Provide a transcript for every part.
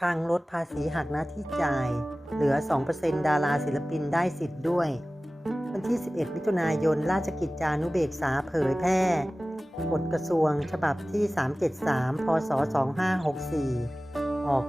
ทางลดภาษีหักหน้าที่จ่าย เหลือ 2%ดาราศิลปินได้สิทธิ์ด้วย วันที่ 11 มิถุนายน ราชกิจจานุเบกษาเผยแพร่กฎกระทรวงฉบับที่ 373 พศ 2564 ออก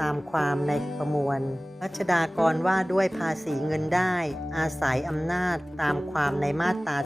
ตามความในประมวล รัชดากรว่าด้วยภาษีเงินได้ อาศัยอำนาจตามความในมาตรา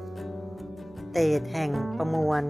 3เตดแห่งประมวล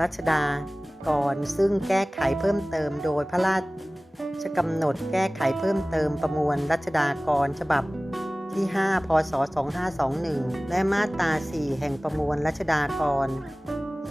รัชดา กร ซึ่งแก้ไขเพิ่มเติมโดยพระราชกำหนดแก้ไขเพิ่มเติมประมวลรัชดากรฉบับที่ 5 พศ 2521 และมาตรา 4 แห่งประมวลรัชดากร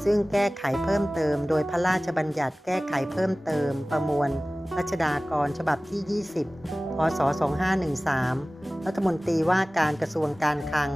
ซึ่งแก้ไขเพิ่มเติม โดยพระราชบัญญัติแก้ไขเพิ่มเติมประมวลรัชดากรฉบับที่ 20 พศ 2513 รัฐมนตรีว่าการกระทรวงการคลัง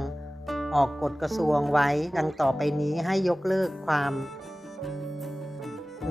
ออกกฎกระทรวงไว้ดังต่อไปนี้ให้ยกเลิกความ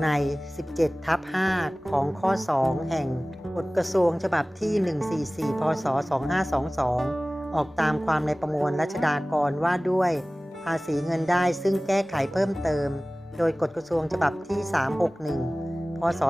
ใน 17 ทับ 5 ของข้อ 2 แห่งกฎกระทรวงฉบับที่ 144 พศ 2522 ออกตามความในประมวลรัชดากรว่าด้วย ภาษีเงินได้ซึ่งแก้ไขเพิ่มเติม โดยกฎกระทรวงฉบับที่ 361 พศ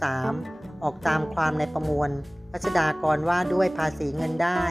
2563 ออกตามความในประมวลรัชดากรว่าด้วยภาษีเงินได้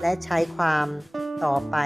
และใช้ความต่อไป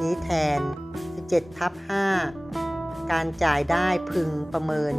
นี้แทน 17 ทับ 5 การจ่ายได้พึงประเมิน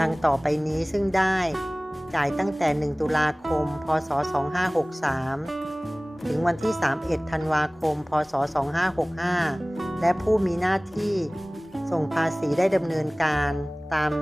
ดังต่อไปนี้ซึ่งได้จ่ายตั้งแต่ 1 ตุลาคม พศ 2563 ถึงวันที่ 31 ธันวาคม พศ 2565 และผู้มีหน้าที่ส่งภาษีได้ดำเนินการตาม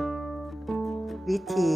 วิธี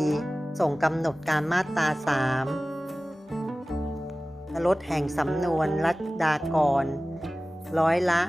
ส่งกำหนดการมาตรา3ลดแห่งสำนวนรัชดากร ร้อยละ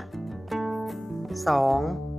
2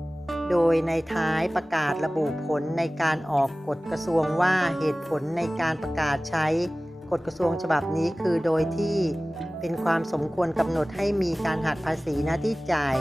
โดยในท้ายประกาศระบุผลในการออกกฎกระทรวงว่าเหตุผลในการประกาศใช้กฎกระทรวงฉบับนี้คือโดยที่เป็นความสมควรกำหนดให้มีการหักภาษีหน้าที่จ่าย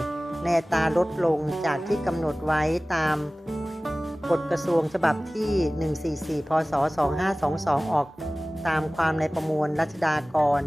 ในตาลดลงจากที่กำหนดไว้ตามกฎกระทรวงฉบับที่ 144 พศ 2522 ออกตามความในประมวลรัชดากร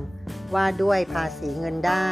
ว่าด้วยภาษีเงินได้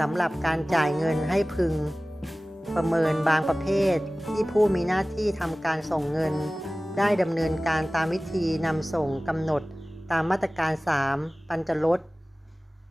สำหรับการจ่ายเงินให้พึง ประเมินบางประเภท ที่ผู้มีหน้าที่ทำการส่งเงิน ได้ดำเนินการตามวิธีนำส่งกำหนดตามมาตรการ 3 ปัญจลด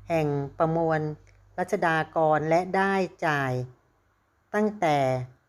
แห่งประมวลรัชดากรและได้จ่าย ตั้งแต่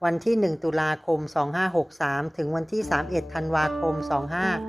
วันที่ 1 ตุลาคม 2563 ถึงวันที่ 31 ธันวาคม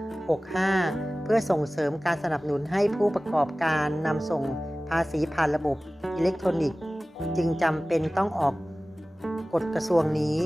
2565 เพื่อส่งเสริมการสนับสนุนให้ผู้ประกอบการนำส่งภาษีผ่านระบบอิเล็กทรอนิกส์ จึงจำเป็นต้องออก กฎกระทรวงนี้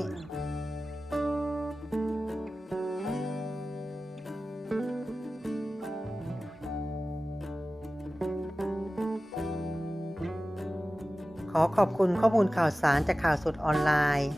ขอขอบคุณข้อมูลข่าวสารจากข่าวสดออนไลน์